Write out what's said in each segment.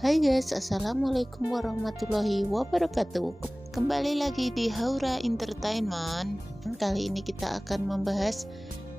Hai guys, Assalamualaikum warahmatullahi wabarakatuh. Kembali lagi di Haura Entertainment. Kali ini kita akan membahas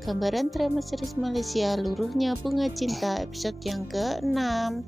Gambaran drama series Malaysia Luruhnya Bunga Cinta episode yang ke-6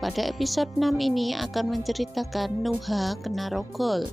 Pada episode 6 ini akan menceritakan Nuha kena rogol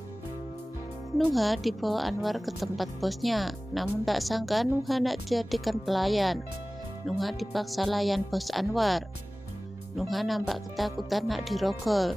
Nuha dibawa Anwar ke tempat bosnya, namun tak sangka Nuha nak dijadikan pelayan. Nuha dipaksa layan bos Anwar. Nuha nampak ketakutan nak dirogol.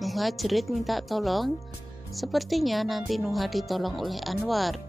Nuha jerit minta tolong. Sepertinya nanti Nuha ditolong oleh Anwar.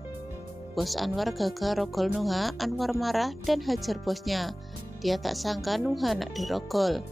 Bos Anwar gagal rogol Nuha, Anwar marah dan hajar bosnya. Dia tak sangka Nuha nak dirogol.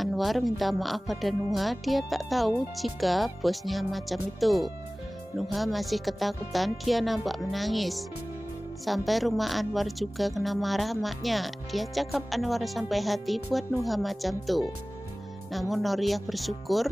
Anwar minta maaf pada Nuha, dia tak tahu jika bosnya macam itu. Nuha masih ketakutan, dia nampak menangis. Sampai rumah Anwar juga kena marah maknya. Dia cakap Anwar sampai hati buat Nuha macam tuh. Namun Noriah bersyukur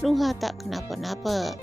Nuha tak kenapa-napa.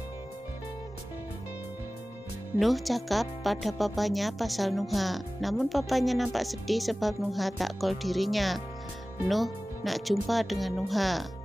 Nuh cakap pada papanya pasal Nuha, namun papanya nampak sedih sebab Nuha tak call dirinya. Nuh nak jumpa dengan Nuha.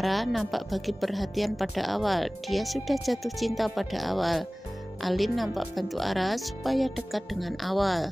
Ara nampak bagi perhatian pada awal. Dia sudah jatuh cinta pada awal. Alin nampak bantu Ara supaya dekat dengan awal.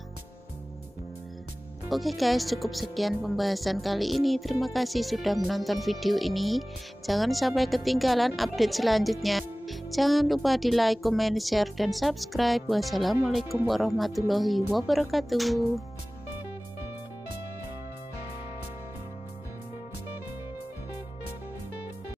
Oke guys, cukup sekian pembahasan kali ini. Terima kasih sudah menonton video ini. Jangan sampai ketinggalan update selanjutnya. Jangan lupa di like, comment, share, dan subscribe. Wassalamualaikum warahmatullahi wabarakatuh.